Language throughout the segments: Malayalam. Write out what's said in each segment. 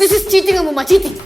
ദിസ് ഈസ് ചീറ്റിംഗ് അമ്മൂമ്മ ചീറ്റിംഗ്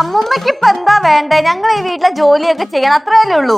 അമ്മുമ്മക്ക് ഇപ്പൊ എന്താ വേണ്ടേ? ഞങ്ങൾ ഈ വീട്ടിലെ ജോലിയൊക്കെ ചെയ്യണം. അത്രയല്ലേ ഉള്ളൂ.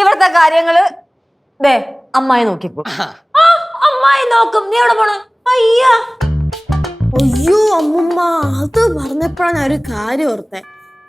ഇവിടുത്തെ കാര്യങ്ങൾ ദേ അമ്മായി നോക്കിക്കോ. അമ്മായി നോക്കും. നീ എവിടെ പോണ? അയ്യാ. അയ്യോ അമ്മുമ്മ അത് പറഞ്ഞപ്പോഴാണ് ഒരു കാര്യം ഓർത്തെ.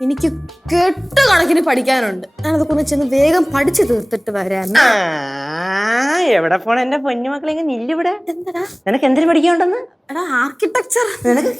എനിക്ക് കെട്ട് കണക്കിന് പഠിക്കാനുണ്ട്. ഞാനത് കൊണ്ട് ചെന്ന് വേഗം പഠിച്ചു തീർത്തിട്ട് വരാം. ആ, എവിടെ പോണ എന്റെ പൊന്നുമക്കളെ ഇങ്ങനെ നില്ലിവിടെ എന്തടാ? നിനക്ക് എന്തിനു പഠിക്കണ്ടെന്ന് എടാ ആർക്കിടെക്ചർ നിനക്ക്?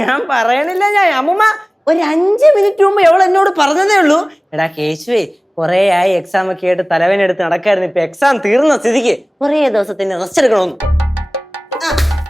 ഞാൻ പറയണില്ല ഞാൻ അമ്മുമ്മ ഒരു അഞ്ച് മിനിറ്റ് മുമ്പ് എവൾ എന്നോട് പറഞ്ഞതേ ഉള്ളൂ. എടാ കേശുവേ കൊറേ ആയി എക്സാം ഒക്കെ ആയിട്ട് തലവനെടുത്ത് നടക്കായിരുന്നു. ഇപ്പൊ എക്സാം തീർന്ന സ്ഥിതിക്ക് കുറേ ദിവസത്തിന് റെസ്റ്റ് എടുക്കണമെന്ന്.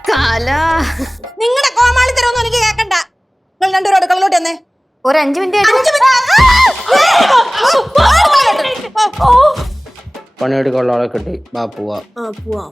കല. നിങ്ങളുടെ കോമാളിത്തരൊന്നും എനിക്ക് കേക്കണ്ട. നിങ്ങൾ രണ്ടുപേരും അടുക്കളയിലോട്ട് എന്നേ ഒരു അഞ്ചു മിനിറ്റ് പണിയെടുക്കാനുള്ള ആളെ കിട്ടി ബാ പോവാ ആ പോവാം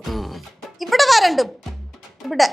ഇവിടെ വരണ്ടും ഇവിടെ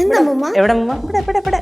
എന്താ മുമ്മ എവിടെ മുമ്മ ഇവിടെ ഇവിടെ ഇവിടെ